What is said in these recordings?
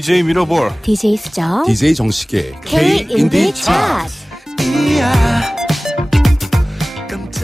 DJ 미러볼 DJ 수정 DJ 정식의 K 인디 차트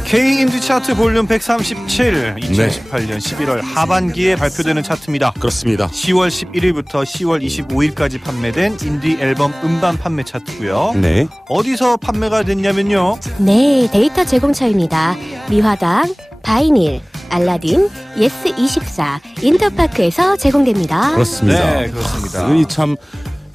K 인디 차트 볼륨 137 2018년 11월 하반기에 발표되는 차트입니다. 그렇습니다. 10월 11일부터 10월 25일까지 판매된 인디 앨범 음반 판매 차트고요. 네. 어디서 판매가 됐냐면요. 네 데이터 제공처입니다 미화당 바이닐 알라딘 예스24 인터파크에서 제공됩니다 그렇습니다. 네, 그렇습니다. 이참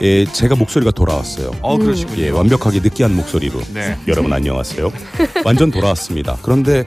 예, 제가 목소리가 돌아왔어요. 어 그러시군요. 예, 완벽하게 느끼한 목소리로. 네. 여러분 안녕하세요. 완전 돌아왔습니다. 그런데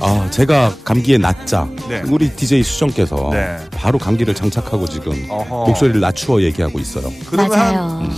아, 제가 감기에 낫자 네. 우리 DJ 수정께서 네. 바로 감기를 장착하고 지금 어허. 목소리를 낮추어 얘기하고 있어요. 그러면 한 맞아요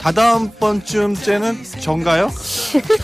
다다음 번쯤째는 전가요?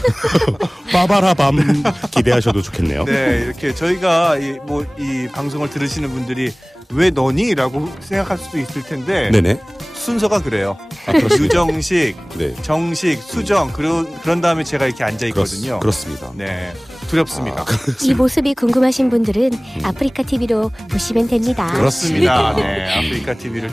빠바라밤 기대하셔도 좋겠네요. 네, 이렇게 저희가 이 뭐 이 방송을 들으시는 분들이 왜 너니?라고 생각할 수도 있을 텐데 네네. 순서가 그래요. 아. 유정식, 네. 정식, 수정 그런 그런 다음에 제가 이렇게 앉아 있거든요. 그렇습니다. 네, 두렵습니다. 이 모습이 궁금하신 분들은 아프리카 TV로 보시면 됩니다 그렇습니다. 네, 아프리카 TV를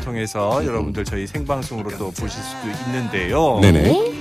통해서 여러분들 저희 생방송으로 또 보실 수도 있는데요. 네네.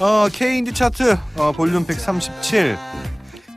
어, K 인디 차트 어, 볼륨 137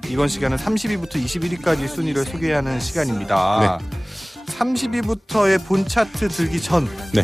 이번 시간은 30위부터 21위까지 순위를 소개하는 시간입니다. 30위부터의 본 차트 들기 전 네.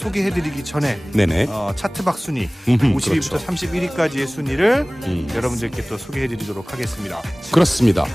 소개해드리기 전에 네네. 어, 차트박 순위 음흠, 50위부터 그렇죠. 31위까지의 순위를 음. 여러분들께 또 소개해드리도록 하겠습니다. 그렇습니다.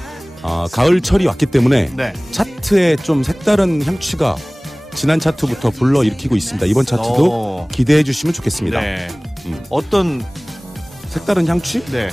아, 가을철이 왔기 때문에 네. 차트에 좀 색다른 향취가 지난 차트부터 불러 일으키고 있습니다. 이번 차트도 어, 기대해 주시면 좋겠습니다. 네. 음. 어떤 색다른 향취? 네.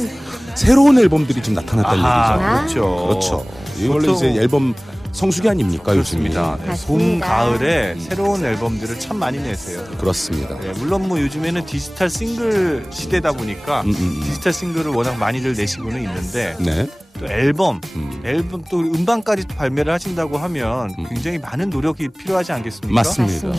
새로운 앨범들이 좀 나타났다는 아하, 얘기죠. 그렇죠. 그렇죠. 이 원래 이제 앨범 성수기 아닙니까 그렇습니다. 요즘이? 네, 봄. 가을에 새로운 앨범들을 참 많이 내세요. 그렇습니다. 네, 물론 뭐 요즘에는 디지털 싱글 시대다 보니까 음, 음, 음. 디지털 싱글을 워낙 많이들 내시고는 있는데 네. 또 앨범, 음. 앨범 또 음반까지 발매를 하신다고 하면 음. 굉장히 많은 노력이 필요하지 않겠습니까? 맞습니다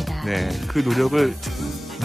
네, 그 노력을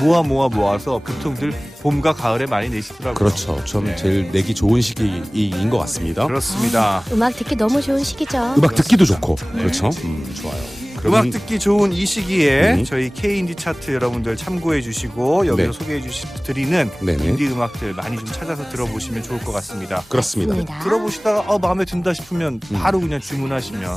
모아 모아 모아서 보통들 봄과 가을에 많이 내시더라고요. 그렇죠. 좀 네. 제일 내기 좋은 시기인 것 같습니다. 그렇습니다. 음악 듣기 너무 좋은 시기죠 음악 듣기도 좋고 네. 그렇죠. 음, 좋아요. 음악 듣기 좋은 이 시기에 음. 저희 K 인디 차트 여러분들 참고해 주시고 여기서 네. 소개해 주시 드리는 네네. 인디 음악들 많이 좀 찾아서 들어보시면 좋을 것 같습니다. 그렇습니다. 맞습니다. 들어보시다가 어, 마음에 든다 싶으면 바로 그냥 주문하시면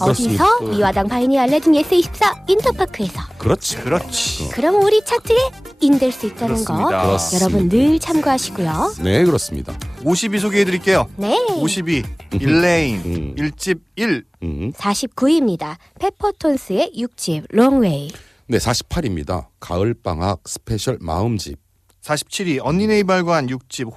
그렇습니다. 어디서? 미화당 바이닐 알라딘 예스 24 인터파크에서 그렇지. 그렇지. 그럼 우리 차트에 in될 수 있다는 거 그렇습니다. 그렇습니다. 여러분 늘 참고하시고요 네 그렇습니다. 50위 소개해 드릴게요. 네 50위 일레인 음. 1집 1 음. 49위입니다. 페퍼톤스의 6집 Long Way. 네 48입니다. 가을 방학 스페셜 마음집. 47위 언니네 이발관 6집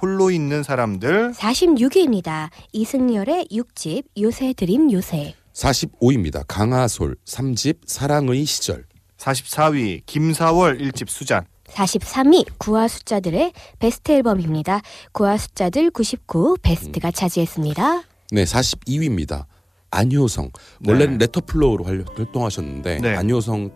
홀로 있는 사람들 46위입니다. 이승열의 6집 요새 드림 요새. 45입니다. 강아솔 3집 사랑의 시절. 44위 김사월 1집 수잔 43위 구와 숫자들의 베스트 앨범입니다. 구와 숫자들 99 베스트가 차지했습니다. 네 42위입니다. 안효성 네. 원래는 레터플로우로 활- 활동하셨는데 네. 안효성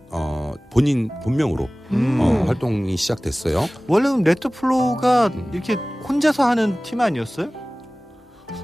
어, 본인 본명으로 음. 어, 활동이 시작됐어요. 원래는 레터플로우가 이렇게 혼자서 하는 팀 아니었어요?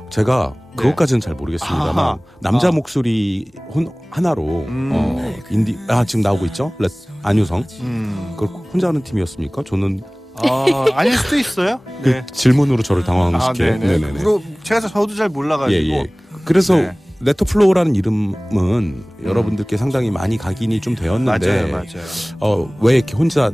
제가 네. 그것까지는 잘 모르겠습니다만 아하. 남자 아. 목소리 혼, 하나로 음. 어, 인디 아 지금 나오고 있죠 레, 안효성 음. 그걸 혼자 하는 팀이었습니까? 저는 아, 아닐 수도 있어요. 그 네. 질문으로 저를 아, 당황시켜. 네네. 네네네. 그리고 제가 저도 잘 몰라가지고. 예, 예. 그래서 네. 레터플로우라는 이름은 여러분들께 상당히 많이 각인이 좀 되었는데 맞아요, 맞아요. 어, 왜 이렇게 혼자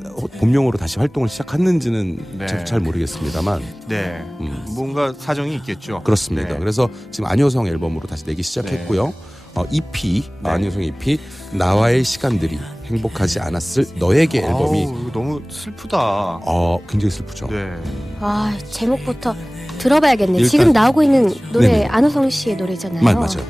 본명으로 다시 활동을 시작했는지는 네. 저도 잘 모르겠습니다만 네, 음. 뭔가 사정이 있겠죠. 그렇습니다. 네. 그래서 지금 안효성 앨범으로 다시 내기 시작했고요. 어, EP 네. 안효성 EP 나와의 시간들이 행복하지 않았을 너에게 앨범이 아우, 너무 슬프다. 어, 굉장히 슬프죠. 네. 아 제목부터 들어봐야겠네. 일단- 지금 나오고 있는 노래 네네. 안호성 씨의 노래잖아요. 마- 맞아요.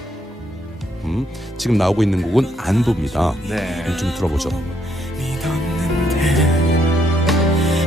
음, 지금 나오고 있는 곡은 안부입니다. 네. 좀 들어보죠.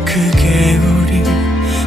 그게 우리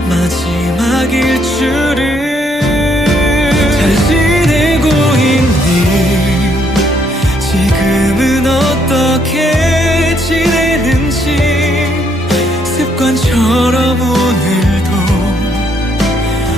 마지막일 줄을 잘 지내고 있니 지금은 어떻게 지내는지 습관처럼 오늘도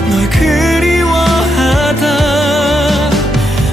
널 그리워하다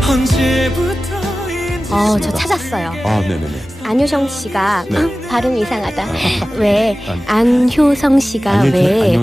언제부터인지 어, 저 찾았어요. 아, 네네네. 안효성 씨가 네. 발음이 이상하다. 왜 안- 안효성 씨가 왜.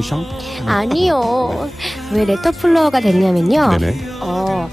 아니요. 왜 레터플로우가 됐냐면요. 네네. 어,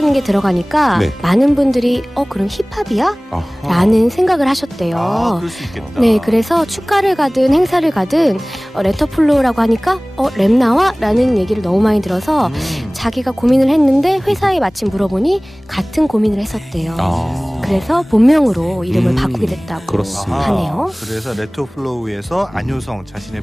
flow라는 게 들어가니까 네. 많은 분들이 어 그럼 힙합이야? 아하. 라는 생각을 하셨대요. 아, 그럴 수 있겠다. 네, 그래서 축가를 가든 행사를 가든 어, 레터플로우라고 하니까 어 랩 나와? 라는 얘기를 너무 많이 들어서 음. 자기가 고민을 했는데 회사에 마침 물어보니 같은 고민을 했었대요. 아. 그래서 본명으로 이름을 음, 바꾸게 됐다고 그렇습니다. 하네요. 그래서 레터플로우에서 안효성 자신의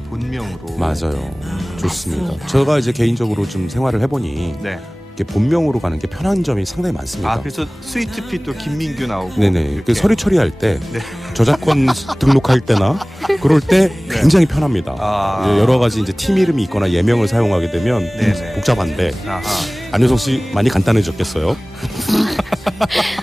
본명으로 맞아요. 좋습니다. 맞습니다. 제가 이제 개인적으로 좀 생활을 해보니 네. 이렇게 본명으로 가는 게 편한 점이 상당히 많습니다. 아 그래서 스위트핏 또 김민규 나오고 네네. 그 서류 처리할 때 네. 저작권 등록할 때나 그럴 때 굉장히 편합니다. 아. 예, 여러 가지 이제 팀 이름이 있거나 예명을 사용하게 되면 좀 네네. 복잡한데 아하. 안효성 씨 많이 간단해졌겠어요?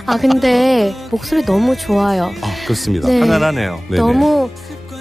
아 근데 목소리 너무 좋아요. 아 그렇습니다. 네. 편안하네요. 네네. 너무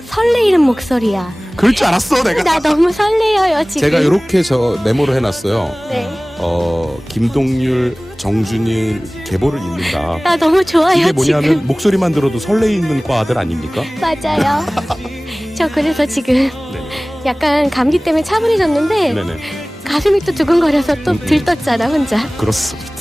설레이는 목소리야. 그럴 줄 알았어 내가. 나 너무 설레요 지금. 제가 이렇게 저 메모를 해놨어요. 네. 어 김동률, 정준일 계보를 잇는다. 나 너무 좋아요 이게 뭐냐면 지금. 목소리만 들어도 설레이는 과 아들 아닙니까? 맞아요. 저 그래서 지금 네. 약간 감기 때문에 차분해졌는데 네네. 가슴이 또 두근거려서 또 음, 음. 들떴잖아 혼자. 그렇습니다.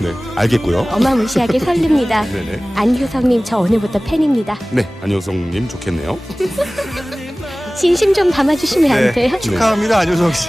네, 알겠고요. 어마무시하게 설렙니다. 네네. 안효성님 저 오늘부터 팬입니다. 네, 안효성님 좋겠네요. 진심 좀 담아주시면 안 돼요? 축하합니다 안효성 씨.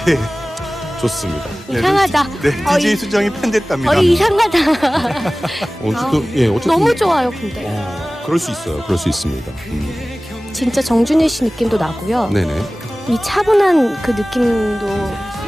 좋습니다. 네, 이상하다. 네, 어, DJ 이- 수정이 팬됐답니다. 어 이상하다. 어쨌든 예, 어쨌든 너무 좋아요 근데. 어, 그럴 수 있어요. 그럴 수 있습니다. 음, 진짜 정준일 씨 느낌도 나고요. 네네. 이 차분한 그 느낌도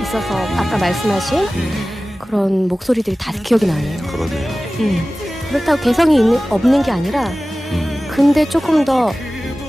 있어서 아까 말씀하신 음, 그런 목소리들이 다 기억이 나네요. 그러네요. 음. 그렇다고 개성이 있는, 없는 게 아니라 음. 근데 조금 더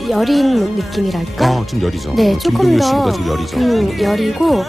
여린 느낌이랄까? 아, 좀 열이죠. 네, 어, 조금 김동률 더, 씨보다 좀 열이죠. 음, 여리고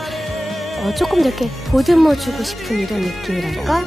어, 조금 더 이렇게 보듬어 주고 싶은 이런 느낌이랄까?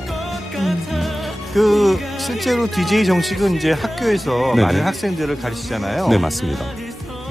음. 그 실제로 DJ 정식은 이제 학교에서 네네. 많은 학생들을 가르치잖아요. 네, 맞습니다.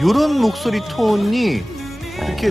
요런 목소리 톤이 어, 그렇게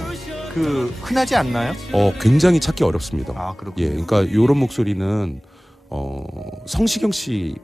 그 흔하지 않나요? 어, 굉장히 찾기 어렵습니다. 아 그렇군요. 예, 그러니까 이런 목소리는 어, 성시경 씨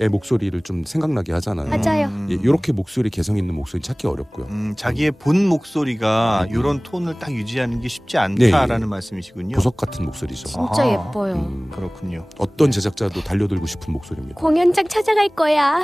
의 목소리를 좀 생각나게 하잖아요. 맞아요. 음, 예, 이렇게 목소리 개성 있는 목소리 찾기 어렵고요. 음, 자기의 본 목소리가 음. 요런 톤을 딱 유지하는 게 쉽지 네, 않다라는 예. 말씀이시군요. 보석 같은 목소리죠. 진짜 아하. 예뻐요. 음, 그렇군요. 어떤 제작자도 달려들고 싶은 목소리입니다. 공연장 찾아갈 거야.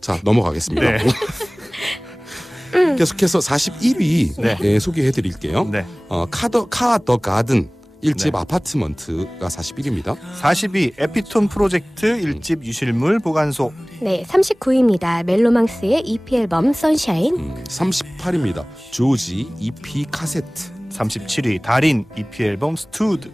자 넘어가겠습니다. 네. 계속해서 41위 네. 예, 소개해드릴게요. 네. 어, 카더 카더 가든 1집 네. Apartment가 41위입니다. 40위 에피톤 프로젝트 일집 유실물 보관소 네, 39위입니다. 멜로망스의 EP 앨범 Sunshine. 음, 38위입니다. 조지 EP 카세트. 37위 다린 EP 앨범 Stood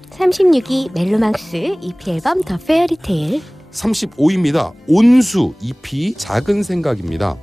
36위 멜로망스 EP 앨범 The Fairy Tale. 35위입니다. 온수 EP 작은 생각입니다.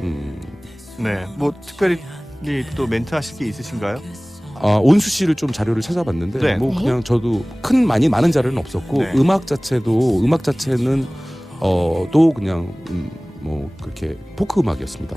음, 네. 뭐 특별히 또 멘트 하실 게 있으신가요? 아, 온수 씨를 좀 자료를 찾아봤는데 네. 뭐 네. 그냥 저도 큰 많이 많은 자료는 없었고 네. 음악 자체도 음악 자체는 어 또 그냥 음, 뭐 그렇게 포크 음악이었습니다.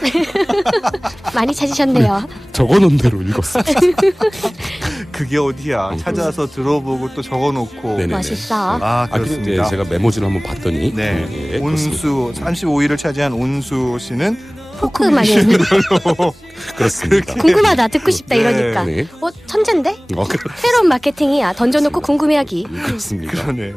많이 찾으셨네요. 적어놓은 대로 읽었습니다. 그게 어디야? 음, 찾아서 들어보고 또 적어놓고 네네네. 멋있어. 아아 그렇습니다. 제가 메모지를 한번 봤더니 네. 예, 예, 그렇습니다. 온수 35위를 차지한 온수 씨는 포크 음악이었네. 그렇습니다. 궁금하다. 듣고 싶다 네. 이러니까. 네. 어, 천재인데? 어, 그, 새로운 마케팅이야. 던져놓고 궁금해하기. 그렇습니다. 그러네요.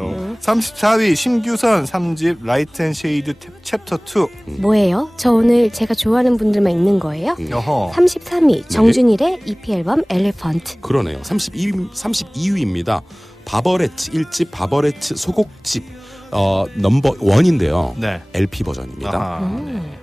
음. 34위 심규선 3집 Light and Shade Chapter 2. 뭐예요? 저 오늘 제가 좋아하는 분들만 있는 거예요? 음, 여허. 33위 정준일의 EP 앨범 엘레펀트. 그러네요. 32위 32위입니다. 바버레츠 1집 바버레츠 소곡집 어 넘버 원인데요. 네. LP 버전입니다. 아하, 음. 네.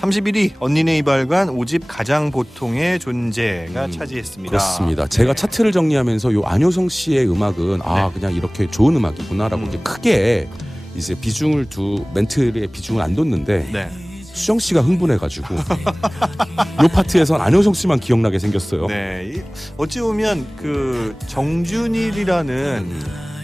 31위 언니네 이발관 5집 가장 보통의 존재가 음, 차지했습니다. 그렇습니다. 제가 네. 차트를 정리하면서 요 안효성 씨의 음악은 아 네. 그냥 이렇게 좋은 음악이구나라고 음. 이제 크게 이제 비중을 두 멘트의 비중을 안 뒀는데 네. 수정 씨가 흥분해가지고 요 파트에선 안효성 씨만 기억나게 생겼어요. 네. 이- 어찌 보면 그 정준일이라는 음,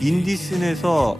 인디씬에서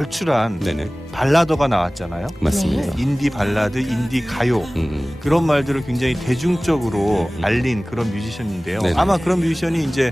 걸출한 네네 발라더가 나왔잖아요. 맞습니다. 인디 발라드, 인디 가요 음, 음. 그런 말들을 굉장히 대중적으로 음. 알린 그런 뮤지션인데요. 네네. 아마 그런 뮤지션이 이제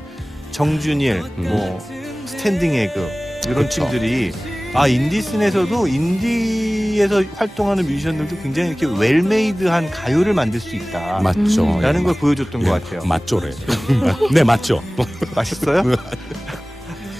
정준일, 음. 뭐 스탠딩 에그 이런 그렇죠. 팀들이 아 인디씬에서도 인디에서 활동하는 뮤지션들도 굉장히 이렇게 well-made한 가요를 만들 수 있다. 맞죠. 음. 예, 라는 걸 맞- 보여줬던 예, 것 같아요. 맞죠래. 네 맞죠. 맛있어요?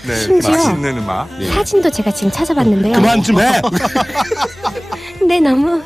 네, 심지어 맛있는 음악. 예. 사진도 제가 지금 찾아봤는데요. 그만 좀 해. 근데 너무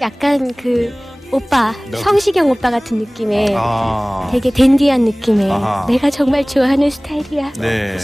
약간 그 오빠 너- 성시경 오빠 같은 느낌의 아, 되게 댄디한 느낌의 아하. 내가 정말 좋아하는 스타일이야. 네.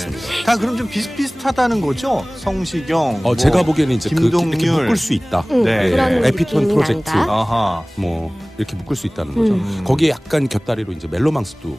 다 그럼 좀 비슷비슷하다는 거죠? 성시경. 어 뭐. 제가 보기에는 이제 그 김동률. 이렇게 묶을 수 있다. 응, 네. 그런 에피톤 느낌이 프로젝트. 난다. 아하. 뭐 이렇게 묶을 수 있다는 거죠. 음. 거기에 약간 곁다리로 이제 멜로망스도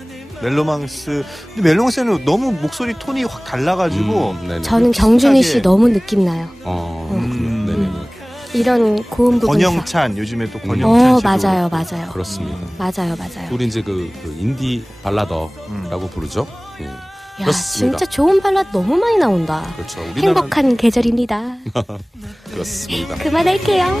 멜로망스. 근데 멜로망스는 너무 목소리 톤이 확 달라가지고. 음, 네네. 저는 정준희 씨. 너무 느낌 나요. 어, 음. 네네. 이런 고음 부분. 권영찬 요즘에 또 음. 권영찬 어 맞아요 맞아요 그렇습니다. 맞아요 맞아요. 우리 이제 그, 그 인디 발라더라고 음. 부르죠. 예. 야 그렇습니다. 진짜 좋은 발라드 너무 많이 나온다. 그렇죠. 우리나라 행복한 계절입니다. 그렇습니다. 그만할게요.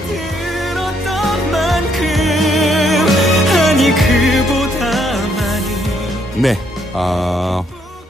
네. 아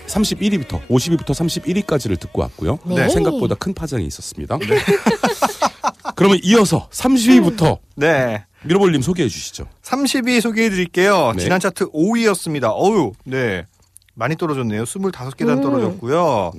31위부터 50위부터 31위까지를 듣고 왔고요. 네. 생각보다 큰 파장이 있었습니다. 그러면 이어서 30위부터 네. 미러볼님 소개해 주시죠. 30위 소개해 드릴게요. 네. 지난 차트 5위였습니다. 어유. 네. 많이 떨어졌네요. 25계단 음. 떨어졌고요.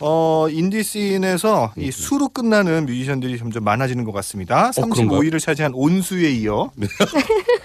어, 인디씬에서 이 수로 끝나는 뮤지션들이 점점 많아지는 것 같습니다. 어, 그런가요? 35위를 차지한 온수에 이어 네.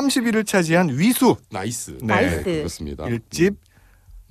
30위를 차지한 위수 nice. 네. nice. 그렇습니다. 1집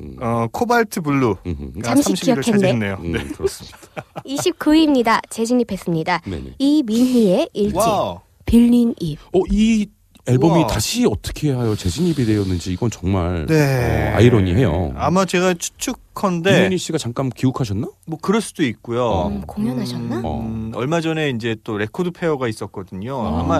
음. 어, 코발트 블루 음. 음. 잠시 30위를 기억했네. 차지했네요. 음, 그렇습니다. 29위입니다. 재진입했습니다. 네네. 이민휘의 일집 wow. 빌린 입. 어, 이 앨범이 우와. 다시 어떻게 하여 재진입이 되었는지 이건 정말 네. 어, 아이러니해요. 아마 제가 추측컨대 이민휘 씨가 잠깐 귀국하셨나? 뭐 그럴 수도 있고요. 음, 공연하셨나? 음, 얼마 전에 이제 또 레코드 fair가 있었거든요. 어. 아마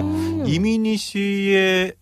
음. 이민휘 씨의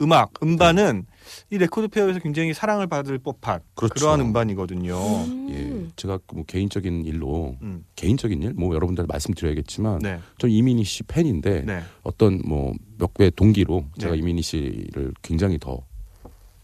음악 음반은 이 레코드 fair에서 굉장히 사랑을 받을 법한 그렇죠. 그러한 음반이거든요. 음. 예, 제가 뭐 개인적인 일로 음, 개인적인 일, 뭐 여러분들 말씀드려야겠지만, 네, 전 이민휘 씨 팬인데 네. 어떤 뭐 몇배 동기로 제가 네. 이민희 씨를 굉장히 더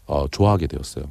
어, 좋아하게 되었어요.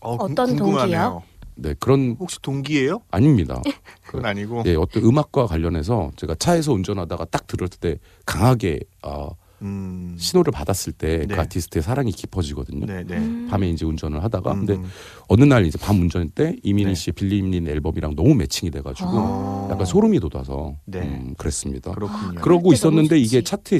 어, 궁- 어떤 궁금하네요. 네, 그런 혹시 동기예요? 아닙니다. 그건 아니고. 예, 어떤 음악과 관련해서 제가 차에서 운전하다가 딱 들을 때 강하게 어, 음, 신호를 받았을 때그 네. 아티스트의 사랑이 깊어지거든요. 네, 네. 음. 밤에 이제 운전을 하다가 음, 근데 어느 날 이제 밤 운전 때 이민희 네. 씨의 빌리민 앨범이랑 너무 매칭이 돼가지고 어, 약간 소름이 돋아서 네. 음, 그랬습니다. 그렇군요. 그러고 있었는데 이게. 차트에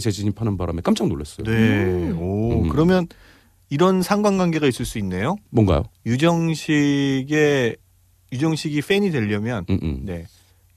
재진입하는 바람에 깜짝 놀랐어요. 네. 음. 오, 음. 그러면 이런 상관관계가 있을 수 있네요. 뭔가요? 유정식의 유정식이 팬이 되려면 음, 음, 네.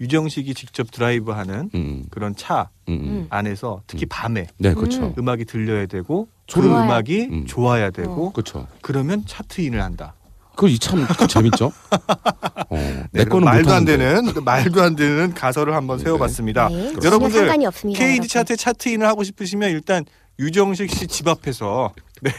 유정식이 직접 드라이브하는 음, 그런 차 음, 음. 음. 안에서 특히 밤에 네, 그렇죠. 음. 음악이 들려야 되고 그 소름. 좋아야- 음악이 음. 좋아야 되고 그렇죠. 그러면 차트인을 한다. 그거 이참 재밌죠? 어, 네, 내 그럼 거는 말도 안. 되는 말도 안 되는 가설을 한번 네. 세워봤습니다. 네, 여러분들. KD. 차트 차트인을 하고 싶으시면 일단 유정식 씨 집 앞에서 네.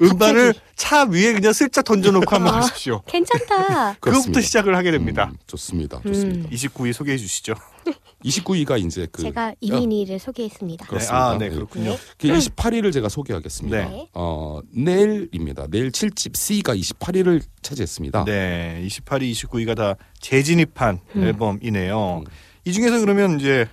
음반을 차 위에 그냥 슬쩍 던져놓고 한번 아. 하십시오. 괜찮다. 그것부터. 시작을 하게 됩니다. 음, 좋습니다. 좋습니다. 음. 29위 소개해 주시죠. 29위가 이제 그 제가 이민희를 소개했습니다. 그- 그렇습니다. 아, 네, 네. 그렇군요. 그 28위를 제가 소개하겠습니다. 네. 어, 내일입니다. 내일 7집 C가 28위를 차지했습니다. 네, 28위, 29위가 다 재진입한 음. 앨범이네요. 음. 이 중에서 그러면 이제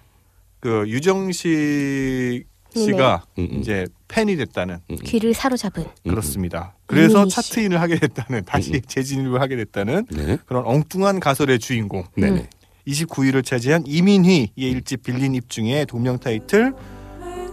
그 유정식 씨가 음, 음. 이제 팬이 됐다는 음, 음. 귀를 사로잡은 음, 그렇습니다. 그래서 이민희 씨. 차트인을 하게 됐다는 다시 음. 재진입을 하게 됐다는 음. 네. 그런 엉뚱한 가설의 주인공 네네. 29위를 차지한 이민희의 일집 빌린 입 중에 동명 타이틀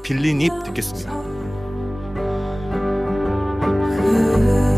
빌린 입 듣겠습니다. 말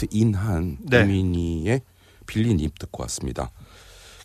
차트 in한 네. 이민휘의 빌린 입 듣고 왔습니다.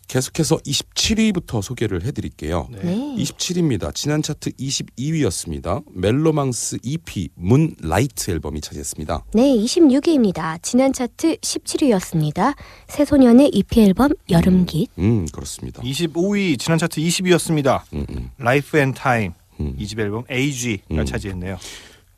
계속해서 27위부터 소개를 해드릴게요. 네. 네. 27위입니다. 지난 차트 22위였습니다. 멜로망스 EP Moonlight 앨범이 차지했습니다. 네, 26위입니다. 지난 차트 17위였습니다. 새소년의 EP 앨범 여름깃. 음 그렇습니다. 25위 지난 차트 20위였습니다. 음, 음, 라이프 앤 타임 음. 이집 앨범 Age가 음. 차지했네요.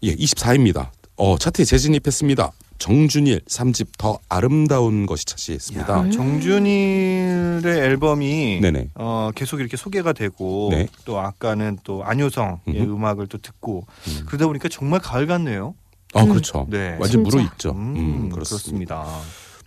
예, 24위입니다. 어 차트에 재진입했습니다. 정준일 3집 더 아름다운 것이 차지했습니다. 야, 정준일의 앨범이 네네. 어, 계속 이렇게 소개가 되고 네. 또 아까는 또 안효성의 음흠. 음악을 또 듣고 음. 그러다 보니까 정말 가을 같네요. 어 음. 그렇죠. 네. 완전 진짜. 무르익죠. 음, 음, 그렇습니다. 그렇습니다.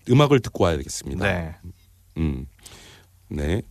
음악을 듣고 와야겠습니다. 네. 음. 네.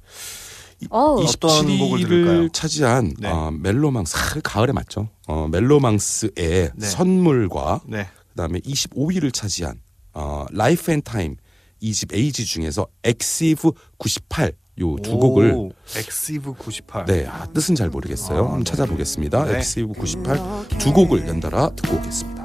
어, 어떤 곡을 들을까요? 27위를 차지한 네. 어, 멜로망스 아, 가을에 맞죠? 어, 멜로망스의 네. 선물과 네. 그다음에 25위를 차지한 어, 라이프 앤 타임 이집 에이지 중에서 엑시브 98 요 두 곡을 엑시브 98. 네 아, 뜻은 잘 모르겠어요. 아, 한번 네. 찾아보겠습니다. 네. 엑시브 98 두 곡을 연달아 듣고 오겠습니다.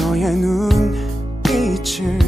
너의 눈빛을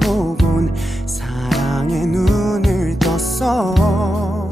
보곤 사랑의 눈을 떴어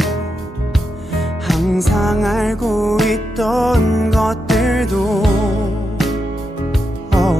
항상 알고 있던 것들도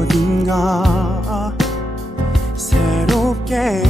어딘가 새롭게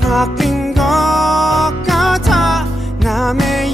바뀐 것 같아. 남의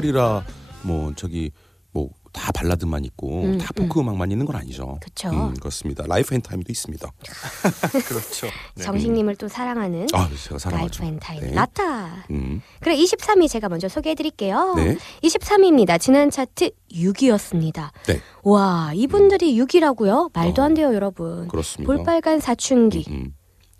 가을이라 뭐 저기 뭐 다 발라드만 있고 음, 다 포크 음 악만 있는 건 아니죠. 그쵸. 음, 그렇습니다. 라이프 앤 타임도 있습니다. 그렇죠. 네. 정식님을 또 사랑하는 아, 제가 사랑하죠. 라이프 앤 타임. 네. 라타. 음. 그래 23위 제가 먼저 소개해 드릴게요. 네. 23위입니다. 지난 차트 6위였습니다. 네. 와, 이분들이 6위라고요? 말도 어. 안 돼요, 여러분. 그렇습니다. 볼빨간 사춘기.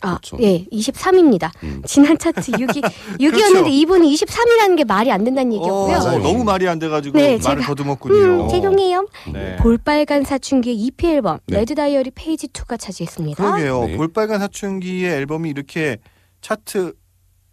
음, 아, 그렇죠. 예, 23위입니다. 음. 지난 차트 6위. 6위였는데 그렇죠. 이분이 23위라는 게 말이 안 된다는 어, 얘기였고요. 맞아요. 너무 말이 안 돼가지고 네, 말을 제가- 더듬었군요. 음, 죄송해요. 네. 볼빨간 사춘기의 EP 앨범 네. Red Diary Page 2가 차지했습니다. 그러게요. 네. 볼빨간 사춘기의 앨범이 이렇게 차트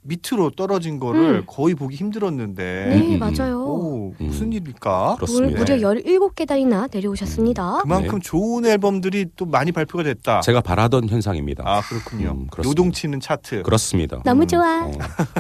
밑으로 떨어진 거를 음. 거의 보기 힘들었는데 네, 음, 맞아요. 오, 음. 무슨 일일까? 물, 그렇습니다. 무려 17계단이나 내려오셨습니다. 그만큼 좋은 앨범들이 또 많이 발표가 됐다. 제가 바라던 현상입니다. 아 그렇군요. 음, 그렇습니다. 요동치는 차트. 그렇습니다. 너무 음, 좋아. 어,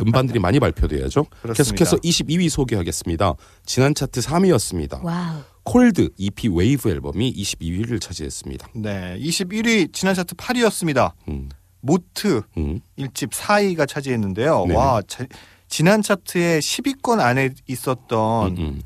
음반들이 많이 발표돼야죠. 그렇습니다. 계속해서 22위 소개하겠습니다. 지난 차트 3위였습니다. 와우. 콜드 EP Wave 앨범이 22위를 차지했습니다. 네, 21위 지난 차트 8위였습니다. 음, 모트 음, 1집 4위가 차지했는데요. 네네. 와, 자- 지난 차트에 10위권 안에 있었던 음, 음.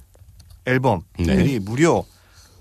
앨범들이 무려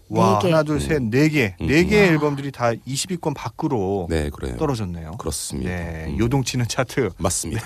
와네 개. 하나 둘셋네개 음. 네 개의 와. 앨범들이 다 20위권 밖으로 네, 그래요. 떨어졌네요. 그렇습니다. 네, 음, 요동치는 차트. 맞습니다.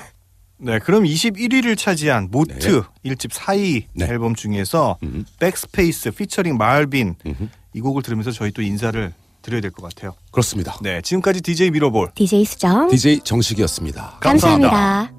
네, 그럼 21위를 차지한 모트 네. 1집 4위 네. 앨범 중에서 음, 백스페이스 피처링 말빈 음, 이 곡을 들으면서 저희 또 인사를 드려야 될 것 같아요. 그렇습니다. 네, 지금까지 DJ 미러볼 DJ 수정. DJ 정식이었습니다. 감사합니다. 감사합니다.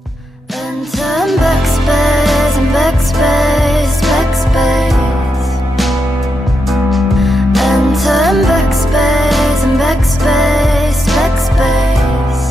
And turn backspace and backspace, backspace. And turn backspace and backspace, backspace.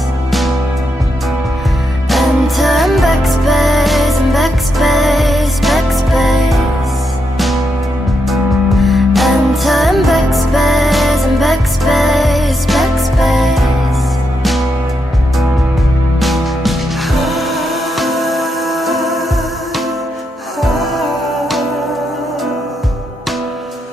And turn backspace and backspace,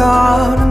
gone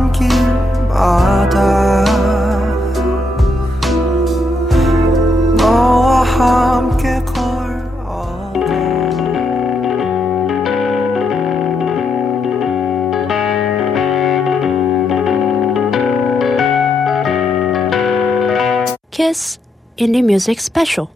Kiss Indie Music Special.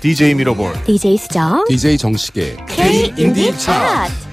DJ 미러볼. DJ 수정. DJ 정식의 K 인디 차트.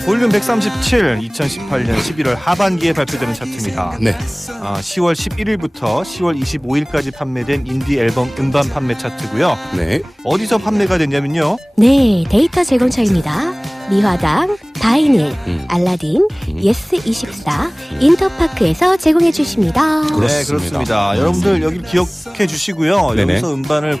볼륨 137, 2018년 11월 하반기에 발표되는 차트입니다. 네. 아, 10월 11일부터 10월 25일까지 판매된 인디 앨범 음반 판매 차트고요. 네. 어디서 판매가 됐냐면요. 네, 데이터 제공처입니다. 미화당, 바이닐, 음. 알라딘, 음. 예스24, 인터파크에서 제공해 주십니다. 네, 그렇습니다. 그렇습니다. 여러분들 여기 기억해 주시고요. 네네. 여기서 음반을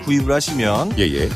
구입을 하시면 예 예.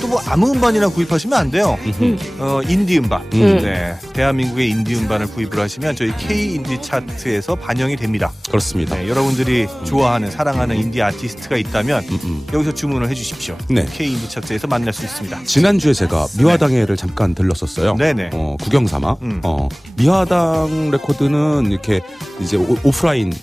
또 뭐 아무 음반이나 구입하시면 안 돼요. 음. 어, 인디 음반. 음. 네. 대한민국의 인디 음반을 구입을 하시면 저희 K 인디 차트에서 반영이 됩니다. 그렇습니다. 네, 여러분들이 좋아하는 사랑하는 인디 아티스트가 있다면 음, 음. 여기서 주문을 해 주십시오. 네. K 인디 차트에서 만날 수 있습니다. 지난주에 제가 미화당회를 잠깐 들렀었어요. 네네. 어, 구경 삼아. 음. 어, 미화당 레코드는 이렇게 이제 오, 오프라인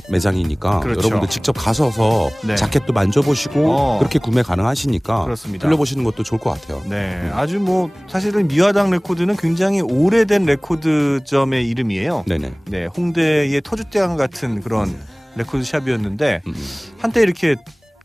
매장이니까 그렇죠. 여러분들 직접 가셔서 네. 자켓도 만져보시고 어. 그렇게 구매 가능하시니까 그렇습니다. 들려보시는 것도 좋을 것 같아요. 네, 아주 뭐 사실은 미화당 레코드는 굉장히 오래된 레코드점의 이름이에요. 네네. 네, 홍대의 터줏대감 같은 그런 레코드 샵이었는데 음, 음. 한때 이렇게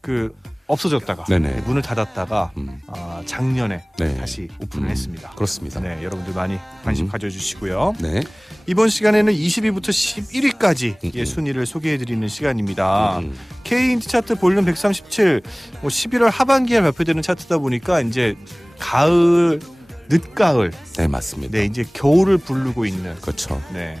그 없어졌다가 네네. 문을 닫았다가 음. 아, 작년에 네. 다시 오픈을 음, 했습니다. 그렇습니다. 네, 여러분들 많이 관심 음. 가져주시고요. 네. 이번 시간에는 20위부터 11위까지 음, 예, 음. 순위를 소개해드리는 시간입니다. 음. K 인디 차트 볼륨 137, 뭐 11월 하반기에 발표되는 차트다 보니까 이제 가을, 늦가을, 네 맞습니다. 네 이제 겨울을 부르고 있는. 그렇죠. 네,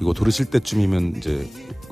이거 들으실 때쯤이면 이제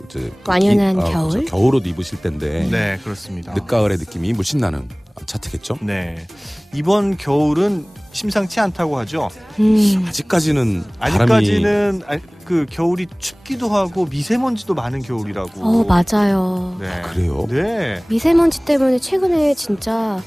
이제 그 완연한 이- 아, 겨울? 그렇죠. 겨울옷 입으실 때인데 네 그렇습니다. 늦가을의 느낌이 물씬 나는 차트겠죠. 네 이번 겨울은 심상치 않다고 하죠. 음, 아직까지는 바람이 아직까지는 아, 그 겨울이 춥기도 하고 미세먼지도 많은 겨울이라고. 어, 맞아요. 네. 그래요? 네. 미세먼지 때문에 최근에 진짜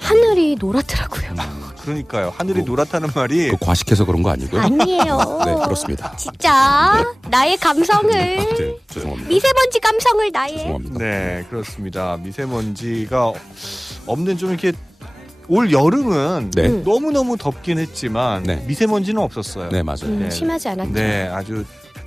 하늘이 노랗더라고요. 그러니까요. 하늘이 뭐, 노랗다는 말이 그 과식해서 그런 거 아니고요. 아니에요. 네 그렇습니다. 진짜 나의 감성을 네, 죄송합니다. 미세먼지 감성을 나의 죄송합니다. 네 그렇습니다. 미세먼지가 없는 좀 이렇게 올 여름은 네. 음. 너무 너무 덥긴 했지만 네. 미세먼지는 없었어요. 네 맞아요. 음, 네. 심하지 않았죠. 네, 아주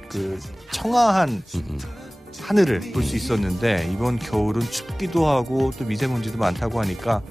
그 청아한 음, 음. 하늘을 볼 수 있었는데 이번 겨울은 춥기도 하고 또 미세먼지도 많다고 하니까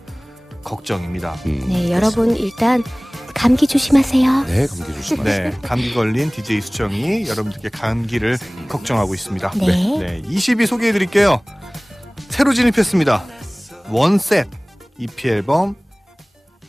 걱정입니다. 음. 네, 여러분 일단 감기 조심하세요. 네 감기 조심하세요. 네, 감기 걸린 DJ 수정이 여러분들께 감기를 걱정하고 있습니다. 네. 네, 20위 소개해 드릴게요. 새로 진입했습니다. 원셋 EP 앨범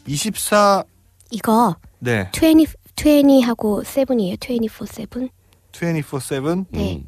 24 이거 네, 20 20하고 7이에요. 24 7. 24/7 네. 음.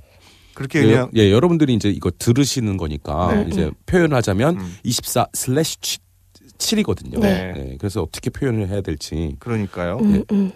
그렇게 예, 그냥 예, 여러분들이 이제 이거 들으시는 거니까 네. 이제 표현하자면 음. 24 슬래시 7이거든요. 네. 그래서 어떻게 표현을 해야 될지. 그러니까요. 음, 음.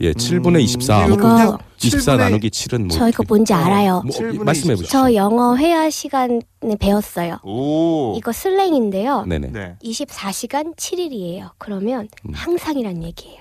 예, 7분의 24. 이거 이거 그냥 24 7분의 나누기 7은 뭐 저 이거 뭔지 알아요. 뭐, 말씀해 24. 보시죠. 저 영어 회화 시간에 배웠어요. 오. 이거 슬랭인데요. 네네. 네. 24시간 7일이에요. 그러면 음. 항상이란 얘기예요.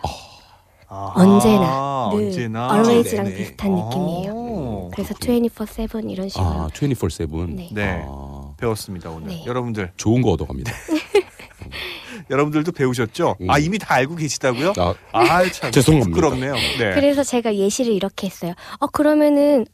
아하, 언제나, 늘, 언제나 always랑 네네. 비슷한 느낌이에요. 오. 그래서 24/7 이런 식으로. 아, 24/7. 네. 네. 아, 배웠습니다 오늘. 네. 여러분들 좋은 거 얻어 갑니다. 여러분들도 배우셨죠? 음. 아 이미 다 알고 계시다고요? 아, 아 참 죄송합니다. 부끄럽네요. 네. 그래서 제가 예시를 이렇게 했어요. 어 그러면은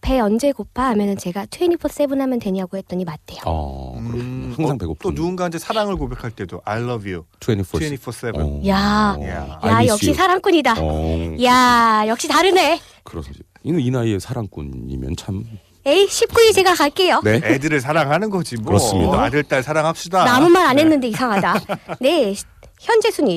배 언제 고파 하면은 제가 24/7 하면 되냐고 했더니 맞대요. 어, 그렇군요. 음, 항상 어, 배고픈. 또 누군가한테 사랑을 고백할 때도 I love you 24. 24/7. 어. 야. 어, 야. I miss 역시 you. 사랑꾼이다. 어. 야 역시 다르네. 그래서 이는 이 나이에 사랑꾼이면 참. 에이 19위 제가 갈게요. 네. 애들을 사랑하는 거지 뭐. 그렇습니다. 아들 딸 사랑합시다. 나 아무 말안 네. 했는데 이상하다. 네 현재 순위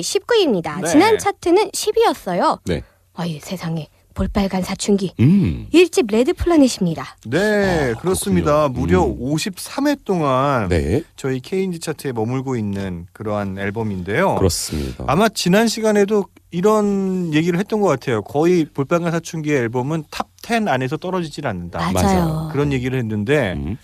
19위입니다. 네. 지난 차트는 10위였어요. 네. 아이 세상에 볼빨간 사춘기. 음. 일집 Red Planet입니다. 네, 아, 그렇습니다. 그렇군요. 무려 음. 53회 동안 네. 저희 K인디 차트에 머물고 있는 그러한 앨범인데요. 그렇습니다. 아마 지난 시간에도 이런 얘기를 했던 것 같아요. 거의 볼빨간 사춘기의 앨범은 top 10 안에서 떨어지질 않는다. 맞아요. 그런 얘기를 했는데 음.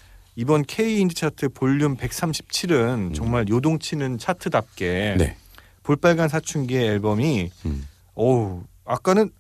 이번 K 인디 차트 볼륨 137은 정말 요동치는 차트답게 네. 볼빨간 사춘기의 앨범이 음. 어우 아까는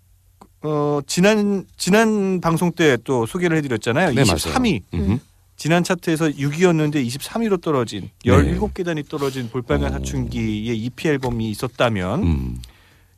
어 지난 지난 방송 때 또 소개를 해드렸잖아요. 네, 23위 맞아요. 음흠. 지난 차트에서 6위였는데 23위로 떨어진 네. 17계단이 떨어진 볼빨간 어. 사춘기의 EP 앨범이 있었다면 음.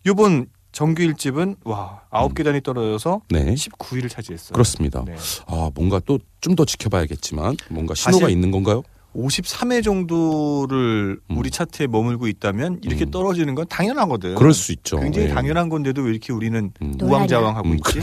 요번 정규 1집은 와 9계단이 떨어져서 네. 19위를 차지했어요. 그렇습니다. 네. 아, 뭔가 또 좀 더 지켜봐야겠지만 뭔가 신호가 있는 건가요? 53회 정도를 음. 우리 차트에 머물고 있다면 이렇게 음. 떨어지는 건 당연하거든. 그럴 수 있죠. 굉장히 예. 당연한 건데도 왜 이렇게 우리는 음. 우왕좌왕하고 음, 있지?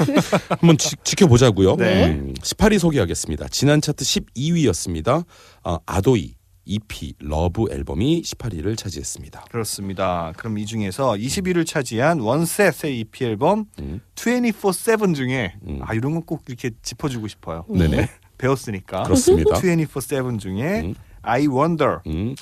한번 지, 지켜보자고요. 네. 음, 18위 소개하겠습니다. 지난 차트 12위였습니다. 어, 아도이 EP Love 앨범이 18위를 차지했습니다. 그렇습니다. 그럼 이 중에서 20위를 차지한 원셋의 EP 앨범 음. 24/7 중에 음. 아 이런 건 꼭 이렇게 짚어주고 싶어요. 네네. 배웠으니까. 그렇습니다. 24/7 중에 음. I Wonder. 음.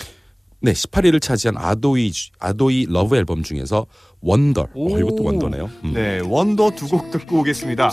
네, 18위를 차지한 아도이 주- 아도이 Love 앨범 중에서 Wonder. 어, 이것도 Wonder네요. 음. 네, Wonder 두 곡 듣고 오겠습니다.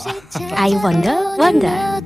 I wonder, wonder.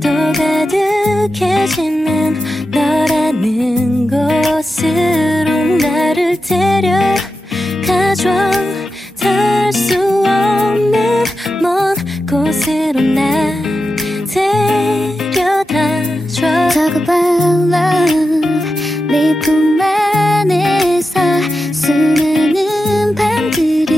또 가득해지는 너라는 곳으로 나를 데려가줘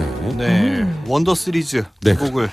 네. 네, 원더 시리즈 네. 두 곡을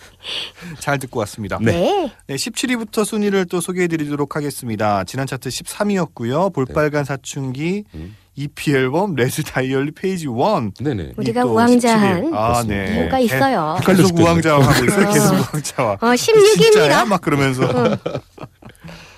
잘 듣고 왔습니다. 네. 네. 네, 17위부터 순위를 또 소개해 드리도록 하겠습니다. 지난 차트 13위였고요. 볼빨간 사춘기 음. EP 앨범 Red Diary Page 1. 네네. 우리가 우왕좌왕 17위. 아. 네. 뭐가 있어요. 계속 헷갈려 우왕좌왕 하고 있어요. 어. 계속 우왕좌왕. 어, 진짜야? 16위입니다. 막 그러면서.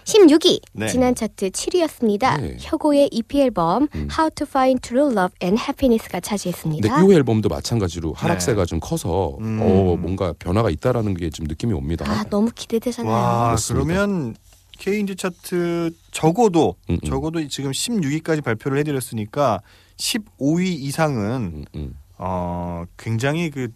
16위. 네. 지난 차트 7위였습니다. 네. 혁오의 EP 앨범 음. How to Find True Love and Happiness가 차지했습니다. 이 앨범도 마찬가지로 하락세가 좀 커서 음. 어, 뭔가 변화가 있다라는 게 좀 느낌이 옵니다. 아, 너무 기대되잖아요. 와, 그렇습니다. 그러면 K인지 차트 적어도 음, 음. 적어도 지금 16위까지 발표를 해드렸으니까 15위 이상은 음, 음. 어 굉장히 그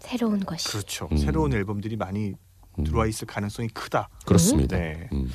새로운 것이. 그렇죠 음. 새로운 앨범들이 많이 음. 들어와 있을 가능성이 크다. 그렇습니다. 네. 음.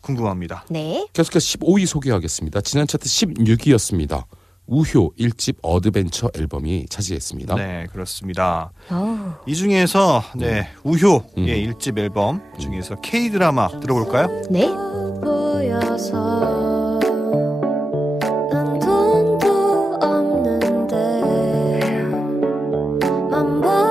궁금합니다. 네. 계속해서 15위 소개하겠습니다. 지난 차트 16위였습니다. 우효 1집 Adventure 앨범이 차지했습니다. 네, 그렇습니다. 어. 이 중에서 네 우효의 음. 일 1집 앨범 중에서 K 드라마 들어볼까요? 네.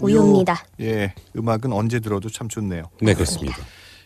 우유입니다. 예, 음악은 언제 들어도 참 좋네요. 네 그렇습니다.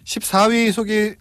14위 소개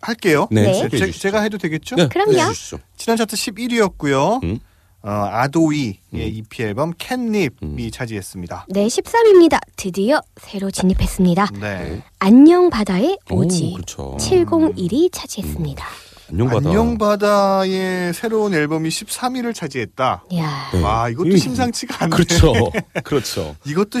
할게요. 네, 네. 소개해 제, 주시죠. 제가 해도 되겠죠? 네, 그럼요. 지난 차트 11위였고요. 음. 어, 아도이의 음. EP 앨범 캣닙이 음. 차지했습니다. 네, 13위입니다. 드디어 새로 진입했습니다. 네. 안녕 바다의 오지 오, 그렇죠. 701이 차지했습니다. 안녕바다. 안녕바다의 새로운 앨범이 13위를 차지했다. 야, 네. 와 이것도 이- 심상치가 않네. 그렇죠. 그렇죠. 이것도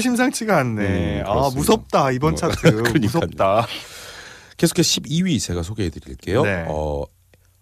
심상치가 않네. 음, 아. 무섭다 이번 어, 차트. 무섭다. 계속해서 12위 제가 소개해 드릴게요. 네. 어,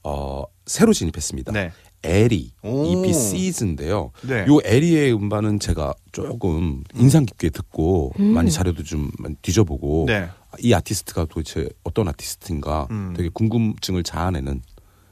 어, 새로 진입했습니다. 네. 에리 오. EP 시즌인데요. 네. 요 에리의 음반은 제가 조금 인상 깊게 듣고 음. 많이 자료도 좀 많이 뒤져보고 네. 이 아티스트가 도대체 어떤 아티스트인가 음. 되게 궁금증을 자아내는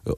어,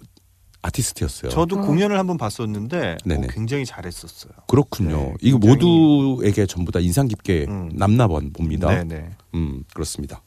아티스트였어요. 저도 어. 공연을 한번 봤었는데 네네. 어, 굉장히 잘했었어요. 그렇군요. 네, 이거 굉장히- 모두에게 전부 다 인상 깊게 음. 남나 봅니다. 네네. 음 그렇습니다.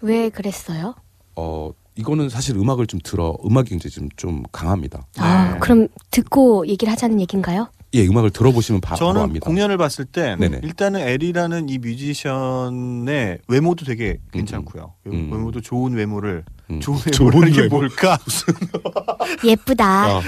왜 그랬어요? 어 이거는 사실 음악을 좀 들어 음악이 굉장히 좀, 좀 강합니다. 아, 그럼 듣고 얘기를 하자는 얘긴가요? 예 음악을 들어보시면 바, 바로 저는 압니다. 공연을 봤을 때 네네. 일단은 에리라는 이 뮤지션의 외모도 되게 괜찮고요. 음. 외모도 좋은 외모를 음. 좋은 좋은 외모라는 게 외모. 뭘까? 예쁘다. 아,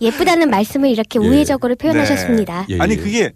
예쁘다는 말씀을 이렇게 예. 우회적으로 표현하셨습니다. 예, 아니 예. 그게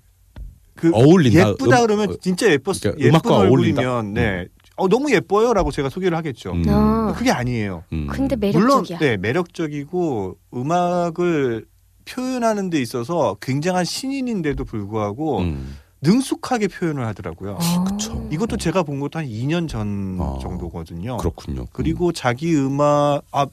그 어울린다. 예쁘다 음, 그러면 어, 진짜 예뻤 그러니까 예쁜 음악과 어울린다. 얼굴이면 네. 어, 너무 예뻐요라고 제가 소개를 하겠죠. 음, 어. 그게 아니에요. 음. 근데 물론 매력적이야. 네 매력적이고 음악을 표현하는 데 있어서 굉장한 신인인데도 불구하고 음. 능숙하게 표현을 하더라고요. 어. 그쵸. 이것도 제가 본 것도 한 2년 전 아, 정도거든요. 그렇군요. 그리고 자기 음악 아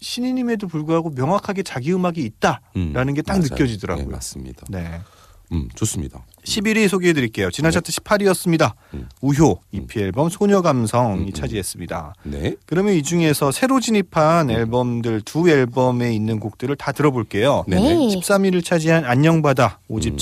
신인임에도 불구하고 명확하게 자기 음악이 있다라는 게딱 맞아요. 느껴지더라고요. 네, 맞습니다. 네. 음, 좋습니다. 11위 소개해 드릴게요. 지난 네. 차트 18위였습니다. 음. 우효 EP 앨범 소녀 감성이 음, 음. 차지했습니다. 네. 그러면 이 중에서 새로 진입한 앨범들 두 앨범에 있는 곡들을 다 들어볼게요. 네. 13위를 차지한 안녕 바다 5집 음.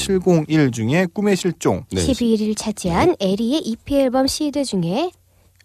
701 중에 꿈의 실종 네. 12위를 차지한 에리의 EP 앨범 시드 중에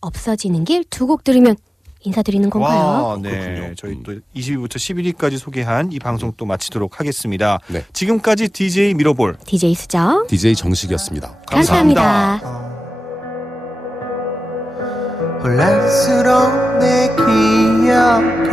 없어지는 길 두 곡 들으면 인사드리는 건가요? 와, 네. 그렇군요. 저희 음. 또 20위부터 11위까지 소개한 이 방송 또 마치도록 하겠습니다. 네. 지금까지 DJ 미러볼 DJ 수정. DJ 정식이었습니다. 감사합니다. 혼란스러운 내 기억은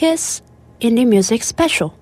Kiss Indie Music Special.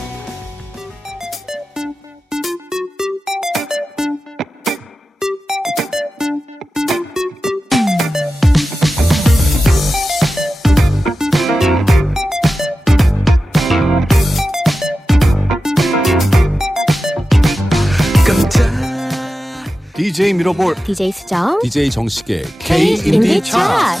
DJ 미러볼 DJ 수정. DJ 정식의 K K 인디 차트.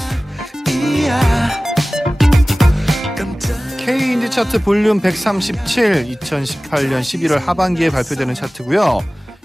K 인디 차트 볼륨 137 2018년 11월 하반기에 발표되는 차트고요.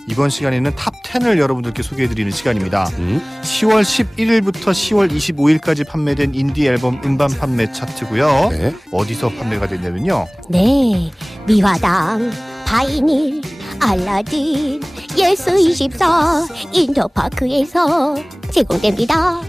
이번 시간에는 탑 10을 여러분들께 소개해드리는 시간입니다. 음. 10월 11일부터 10월 25일까지 판매된 인디 앨범 음반 판매 차트고요. 네. 어디서 판매가 됐냐면요. 네, 미화당, 바이닐, 알라딘, 예스24, 인터파크에서 제공됩니다.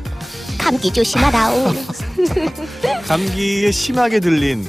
감기 조심하라오. 감기에 심하게 들린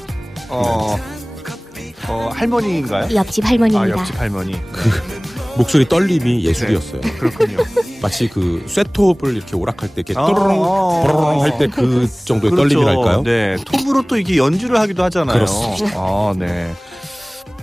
어, 어 할머니인가요? 옆집 아 할머니입니다. 옆집 할머니. 목소리 떨림이 예술이었어요. 그렇군요. 마치 그 쇠톱을 이렇게 오락할 때 이렇게 아, 또르릉 아, 또르릉 할때 그 정도의 그렇죠. 떨림이랄까요? 네, 톱으로 또 이게 연주를 하기도 하잖아요. 그렇습니다. 아, 네.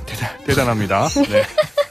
대단, 대단합니다. 네.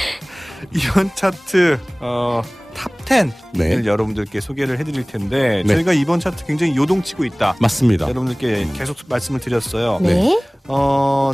이번 차트 어, 탑 10을 네. 여러분들께 소개를 해드릴 텐데 네. 저희가 이번 차트 굉장히 요동치고 있다. 맞습니다. 여러분들께 계속 말씀을 드렸어요. 네. 어,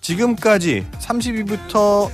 지금까지 30위부터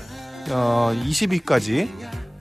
어, 20위까지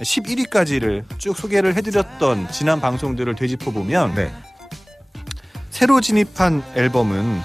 11위까지를 쭉 소개를 해드렸던 지난 방송들을 되짚어 보면 네. 새로 진입한 앨범은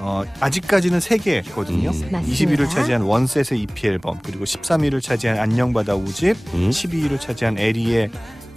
어, 아직까지는 3개거든요. 음. 맞습니다. 20위를 차지한 원셋의 EP 앨범 그리고 13위를 차지한 안녕바다 우집 음. 12위를 차지한 에리의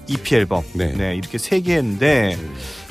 EP 앨범 네. 네, 이렇게 세 개인데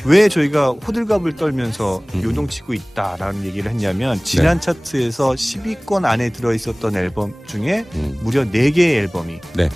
왜 저희가 호들갑을 떨면서 음. 요동치고 있다라는 얘기를 했냐면 지난 차트에서 10위권 안에 들어 있었던 앨범 중에 음. 무려 4개의 앨범이 네.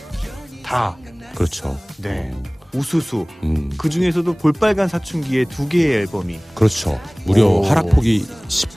다 그렇죠. 네. 우수수 음. 그 중에서도 볼빨간 사춘기의 두 개의 앨범이 그렇죠. 무려 오. 하락폭이 10,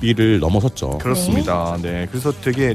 10위를 넘어섰죠. 그렇습니다. 네. 그래서 되게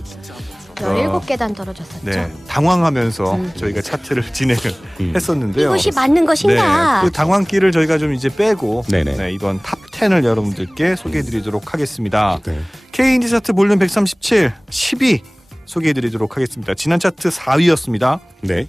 17계단 떨어졌었죠. 네, 당황하면서 음. 저희가 차트를 진행을 음. 했었는데요. 이것이 맞는 것인가? 네, 그 당황기를 저희가 좀 이제 빼고. 네, 이번 탑 10을 여러분들께 소개해드리도록 하겠습니다. 네. K 인디 차트 볼륨 137 10위 소개해드리도록 하겠습니다. 지난 차트 4위였습니다. 네.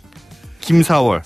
김사월.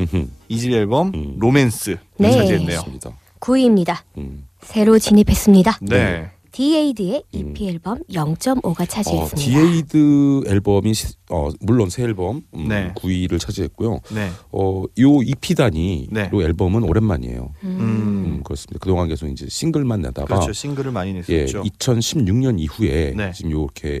이집 앨범 음. 로맨스 네. 차지했네요. 맞습니다. 9위입니다. 음. 새로 진입했습니다. 네. 디에이드의 음. EP 앨범 0.5가 어, 차지했습니다. 디에이드 앨범이 시- 어, 물론 새 앨범 음, 네. 9위를 차지했고요. 네. 어, 요 EP 단위로 네. 앨범은 오랜만이에요. 음. 음, 그렇습니다. 그동안 계속 이제 싱글만 내다가 그렇죠. 싱글을 많이 예, 냈었죠. 2016년 이후에 네. 지금 요렇게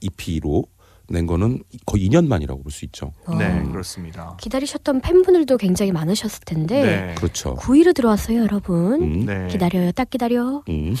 EP로 낸 거는 거의 2년 만이라고 볼 수 있죠. 어. 네, 그렇습니다. 기다리셨던 팬분들도 굉장히 많으셨을 텐데 네. 그렇죠. 9위로 들어왔어요, 여러분. 음, 네. 기다려요, 딱 기다려. 음.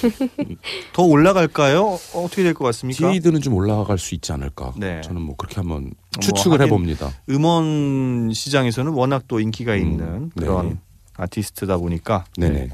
더 올라갈까요? 어, 어떻게 될 것 같습니까? 디에이드는 좀 올라갈 수 있지 않을까. 네. 저는 뭐 그렇게 한번 뭐 추측을 하긴 해봅니다. 음원 시장에서는 워낙 또 인기가 있는 네. 그런 아티스트다 보니까 네네.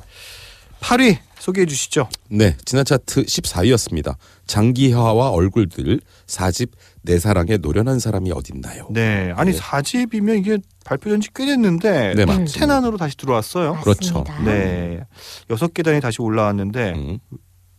8위 소개해 주시죠. 네, 지난 차트 14위였습니다. 장기하와 얼굴들 4집 내 사랑에 노련한 사람이 어딨나요? 네, 아니 네. 4집이면 이게 발표된 지 꽤 됐는데 네, 탑 맞습니다. 10 안으로 다시 들어왔어요. 그렇죠. 맞습니다. 네, 여섯 계단이 다시 올라왔는데 음,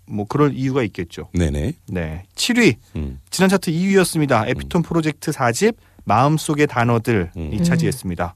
뭐 그럴 이유가 있겠죠. 네네. 네, 7위 음, 지난 차트 2위였습니다. 에피톤 프로젝트 4집 마음속의 단어들이 음. 차지했습니다.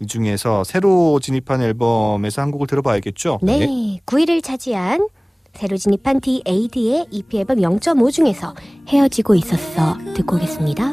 이 중에서 새로 진입한 앨범에서 한 곡을 들어봐야겠죠. 네, 9위를 차지한 새로 진입한 디에이드의 EP 앨범 0.5 중에서 헤어지고 있었어 듣고 오겠습니다.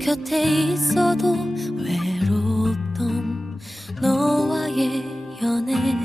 곁에 있어도 외롭던 너와의 연애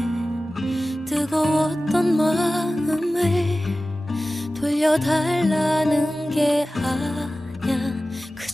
뜨거웠던 마음을 돌려달라는 게 아냐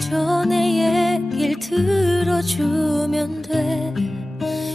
그저 내 얘길 들어주면 돼.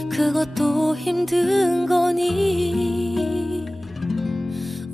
그것도 힘든 거니?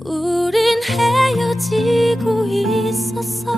우린 헤어지고 있었어.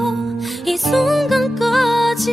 이 순간까지도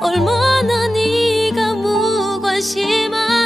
얼마나 네가 무관심한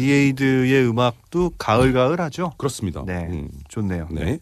디에이드의 음악도 가을가을하죠. 그렇습니다. 네, 음, 좋네요. 네.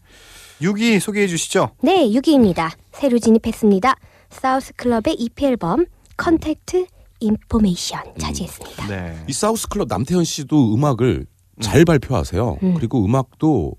6위 소개해 주시죠. 네, 6위입니다. 새로 진입했습니다. 사우스 클럽의 EP 앨범 Contact Information 차지했습니다. 네. 이 사우스 클럽 남태현 씨도 음악을 잘 발표하세요. 음. 그리고 음악도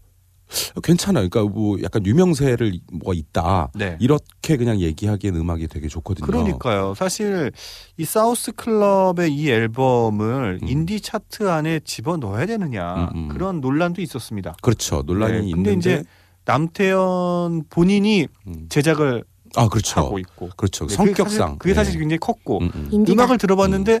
괜찮아요. 그러니까 뭐 약간 유명세를 뭐가 있다. 네. 이렇게 그냥 얘기하기엔 음악이 되게 좋거든요. 그러니까요. 사실 이 사우스 클럽의 이 앨범을 음. 인디 차트 안에 집어 넣어야 되느냐 음, 음. 그런 논란도 있었습니다. 그렇죠. 논란이 네, 근데 있는데 이제 남태현 본인이 음. 제작을 아 그렇죠. 하고 있고 그렇죠. 네, 그게 성격상 사실, 그게 사실 네. 굉장히 컸고 음, 음. 음 악을 들어봤는데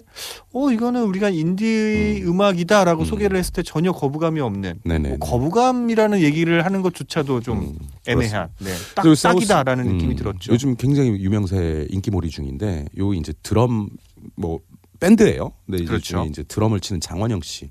어 이거는 우리가 인디 음. 악이다라고 음. 소개를 했을 때 전혀 거부감이 없는 네네. 뭐 거부감이라는 얘기를 하는 것조차도 좀 음, 애매한 네, 딱 딱이다라는 음, 느낌이 들었죠. 요즘 굉장히 유명세 인기몰이 중인데 요 이제 드럼 뭐 밴드예요. 근데 이제 그렇죠. 이제 드럼을 치는 장원영 씨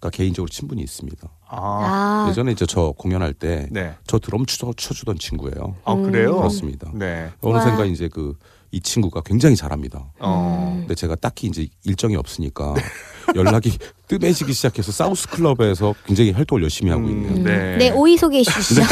가 네. 개인적으로 친분이 있습니다. 아, 아, 예전에 이제 저 공연할 때저 네. 드럼 쳐, 쳐주던 친구예요. 아 음. 그래요? 그렇습니다. 네. 어느샌가 와. 이제 그 이 친구가 굉장히 잘합니다. 어. 음. 근데 제가 딱히 이제 일정이 없으니까 연락이 뜸해지기 시작해서 사우스 클럽에서 굉장히 활동을 열심히 하고 음, 있네요. 네. 네, 오이 소개해 주시죠.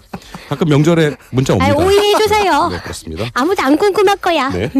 가끔 명절에 문자 아, 옵니다. 오이 해주세요. 네, 그렇습니다. 아무도 안 궁금할 거야. 네.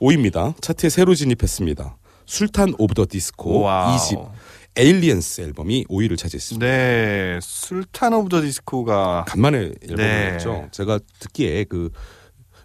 5위입니다. 차트에 새로 진입했습니다. 술탄 오브 더 디스코 와우. 2집 Aliens 앨범이 5위를 차지했습니다. 네, 술탄 오브 더 디스코가 간만에 네. 앨범이었죠. 제가 듣기에 그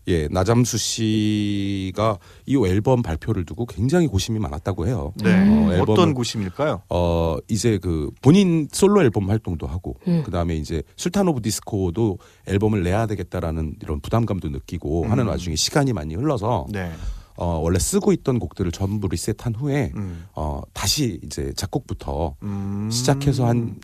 예, 나잠수 씨가 이 앨범 발표를 두고 굉장히 고심이 많았다고 해요. 네. 어, 어떤 앨범을 고심일까요? 어 이제 그 본인 솔로 앨범 활동도 하고 음. 그다음에 이제 술탄 오브 디스코도 앨범을 내야 되겠다라는 이런 부담감도 느끼고 음. 하는 와중에 시간이 많이 흘러서 네. 어 원래 쓰고 있던 곡들을 전부 리셋한 후에 음. 어 다시 이제 작곡부터 음. 시작해서 한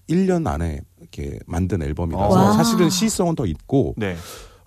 1년 안에 이렇게 만든 앨범이라서 와. 사실은 시성은 더 있고 네.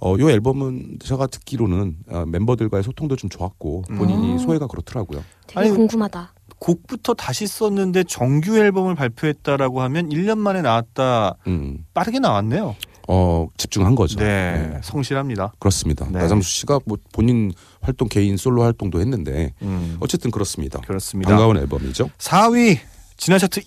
어, 요 앨범은 제가 듣기로는 어, 멤버들과의 소통도 좀 좋았고 본인이 음. 소회가 그렇더라고요. 되게 아니, 궁금하다. 곡부터 다시 썼는데 정규 앨범을 발표했다라고 하면 1년 만에 나왔다. 음, 빠르게 나왔네요. 어 집중한 거죠. 네, 네. 성실합니다. 그렇습니다. 네. 나잠수 씨가 뭐 본인 활동 개인 솔로 활동도 했는데 음. 어쨌든 그렇습니다. 그렇습니다. 반가운 앨범이죠. 4위 지난 차트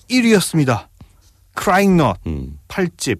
1위였습니다. 크라잉 넛 음, 8집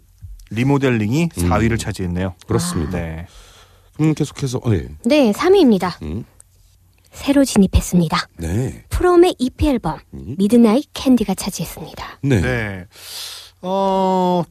리모델링이 음. 4위를 차지했네요. 그렇습니다. 네. 음, 계속해서 어, 네. 네, 3위입니다. 음, 새로 진입했습니다. 네. 프롬의 EP 앨범 음, Midnight Candy가 차지했습니다. 네. 네. 어,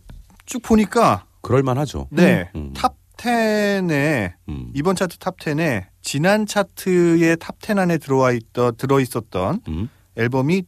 쭉 보니까 그럴 만하죠. 네. 음. 탑 10에 음, 이번 차트 탑 10에 지난 차트의 탑 10 안에 들어와 있던 들어 있었던 음, 앨범이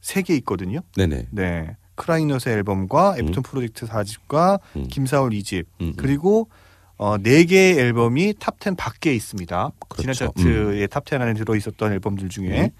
세 개 있거든요. 네네. 네. 크라잉넛의 앨범과 에피톤 프로젝트 4집과 음. 김사월 2집 음, 음. 그리고 어, 네 개의 앨범이 탑 10 밖에 있습니다. 지난 그렇죠. 차트의 탑 10 안에 들어 있었던 앨범들 중에 음.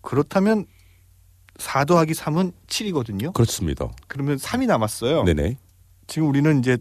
그렇다면 4 더하기 3은 7이거든요. 그렇습니다. 그러면 3이 남았어요. 네네. 지금 우리는 이제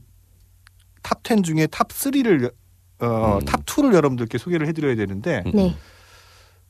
탑10 중에 탑 3를 어, 음. 탑 2를 여러분들께 소개를 해드려야 되는데 음, 네.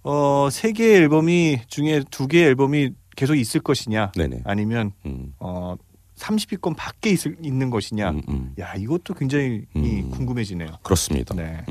어, 세 개의 앨범이 중에 두 개의 앨범이 계속 있을 것이냐 네네. 아니면 음, 어, 30위권 밖에 있을, 있는 것이냐 음, 음. 야 이것도 굉장히 이 음. 궁금해지네요. 그렇습니다. 네.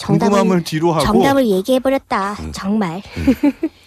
음. 정답을 궁금함을 뒤로 하고 정답을 얘기해 버렸다. 음. 정말.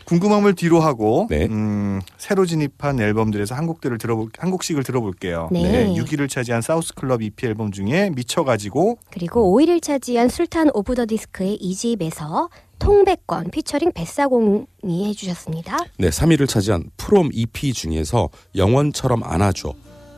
궁금함을 뒤로 하고 네. 음, 새로 진입한 앨범들에서 한 곡들을 들어볼 한 곡씩을 들어볼게요. 네. 6위를 차지한 South Club EP 앨범 중에 미쳐 가지고 그리고 5위를 차지한 Sultan of the Disco의 2집에서 통배권 피처링 뱃사공이 해주셨습니다. 네, 3위를 차지한 프롬 EP 중에서 영원처럼 안아줘.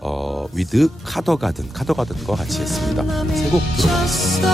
어, with 카더가든, 카더가든과 같이 했습니다. 세 곡 들어보겠습니다.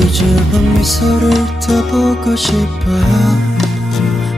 수줍은 미소를 떠보고 싶어요.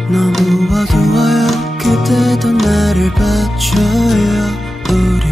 너무 어두워요. 그대도 나를 봐줘요. 우린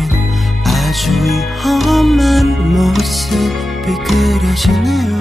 아주 위험한 모습이 그려지네요.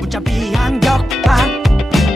어차피 한격판.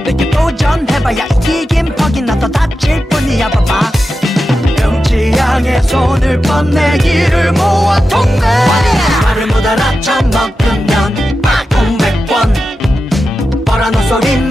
내게 도전해봐야 이긴 퍽이 나도 다칠 뿐이야 봐봐 향에 손을 뻗내기를 모아 통배 말을 못 알아쳐 먹으면. 통백권. 뻔한 헛소리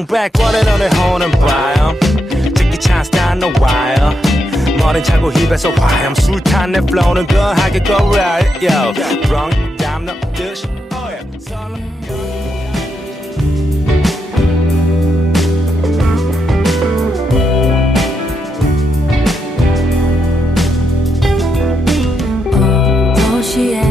Thrown back 원해 너를 호는 봐요 찍기 찬스 단 놓아요 머린 차고 힙에서 화염 술탄 내 flow는 거하게 거라 Yo. Wrong damn no dish. Oh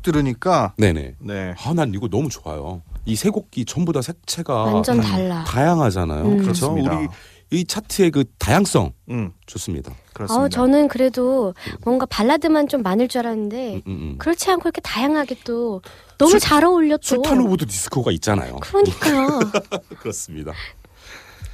쭉 들으니까 네네. 네. 아, 난 이거 너무 좋아요. 이 세 곡이 전부 다 색채가 완전 음, 달라. 다양하잖아요. 음. 그렇죠. 그렇습니다. 우리 이 차트의 그 다양성 음, 좋습니다. 그렇습니다. 어, 저는 그래도 뭔가 발라드만 좀 많을 줄 알았는데 음, 음, 음. 그렇지 않고 이렇게 다양하게 또 너무 술- 잘 어울려 또. Sultan of the Disco가 있잖아요. 그러니까요. 그렇습니다.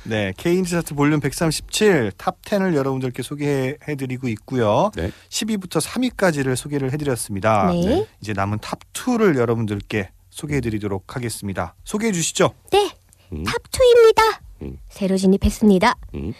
네, K-Indie 차트 볼륨 137 탑 10을 여러분들께 소개해 드리고 있고요. 네. 10위부터 3위까지를 소개를 해 드렸습니다. 네. 이제 남은 탑 2를 여러분들께 소개해 드리도록 하겠습니다. 소개해 주시죠. 네, 음. 탑 2입니다. 음. 새로 진입했습니다. 음.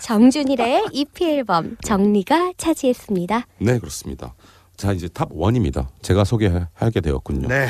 정준일의 EP 앨범 정리가 차지했습니다. 네, 그렇습니다. 자, 이제 탑 1입니다. 제가 소개하게 되었군요. 네.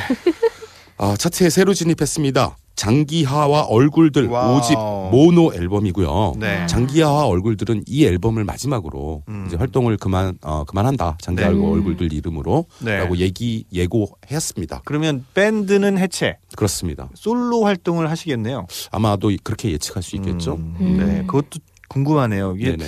아, 차트에 새로 진입했습니다. 장기하와 얼굴들 wow. 5집 모노 앨범이고요. 네. 장기하와 얼굴들은 이 앨범을 마지막으로 음. 이제 활동을 그만 어, 그만한다. 장기하와 네. 얼굴들 이름으로라고 네. 얘기 예고했습니다. 그러면 밴드는 해체, 그렇습니다. 솔로 활동을 하시겠네요. 아마도 그렇게 예측할 수 있겠죠. 음, 음. 네, 그것도 궁금하네요. 이게 네네.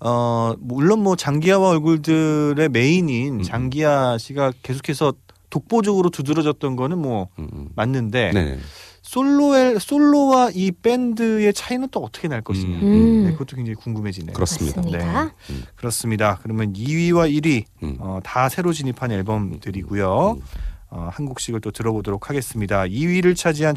어 물론 뭐 장기하와 얼굴들의 메인인 음. 장기하 씨가 계속해서 독보적으로 두드러졌던 거는 뭐 음, 음. 맞는데 네네. 솔로의 솔로와 이 밴드의 차이는 또 어떻게 날 것이냐. 음. 네, 그것도 굉장히 궁금해지네요. 그렇습니다. 맞습니다. 그렇습니다. 그러면 2위와 1위 음. 어, 다 새로 진입한 앨범들이고요. 음. 어, 한 곡씩을 또 들어보도록 하겠습니다. 2위를 차지한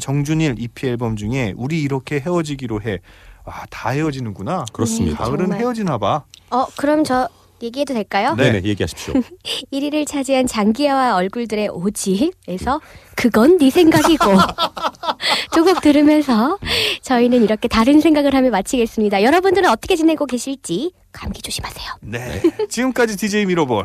정준일 EP 앨범 중에 우리 이렇게 헤어지기로 해. 아, 다 헤어지는구나. 그렇습니다. 가을은 정말. 헤어지나 봐. 어, 그럼 저 얘기해도 될까요? 네. 네네 얘기하십시오. 1위를 차지한 장기하와 얼굴들의 5집에서 그건 네 생각이고 두곡 들으면서 저희는 이렇게 다른 생각을 하며 마치겠습니다. 여러분들은 어떻게 지내고 계실지 감기 조심하세요. 네. 지금까지 DJ 미로볼.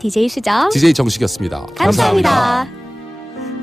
DJ 수정 DJ 정식이었습니다. 감사합니다.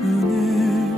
오늘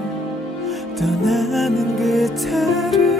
떠나는 그대를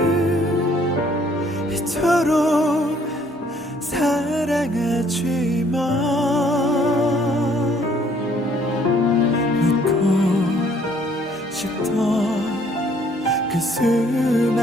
이토록 사랑하지만 묻고 싶던 그 수많은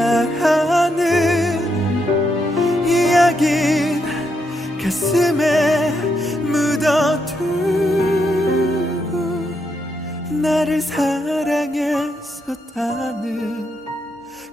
이야긴 가슴에 묻어두고 나를 사랑했었다는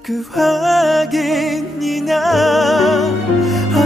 그 확인이나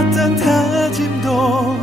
어떤 다짐도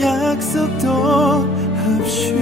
약속도 없이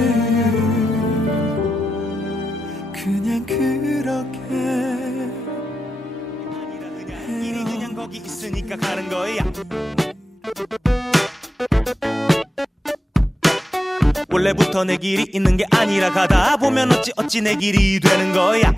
그냥 그렇게 일이 그냥 거기 있으니까 가는 거야 원래부터 내 길이 있는 게 아니라 가다 보면 어찌 어찌 내 길이 되는 거야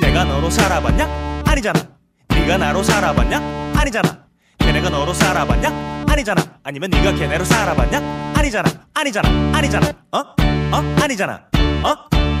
내가 너로 살아봤냐? 아니잖아 네가 나로 살아봤냐? 아니잖아 걔네가 너로 살아봤냐? 아니잖아 아니면 네가 걔네로 살아봤냐? 아니잖아 아니잖아 아니잖아 어? 어? 아니잖아 어?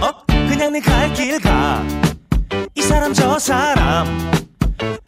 어? 그냥 네 갈 길 가 이 사람 저 사람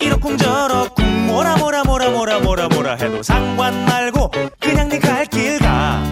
이러쿵저러쿵 뭐라 뭐라 뭐라 뭐라 뭐라 뭐라 해도 상관 말고 그냥 네 갈 길 가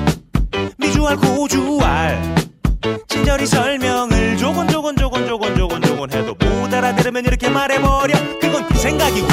미주알 고주알 친절히 설명 싶으면 이렇게 말해버려. 그건 기생각이고.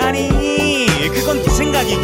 아니 그건 기생각이고.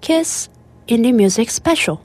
Kiss Indie Music Special.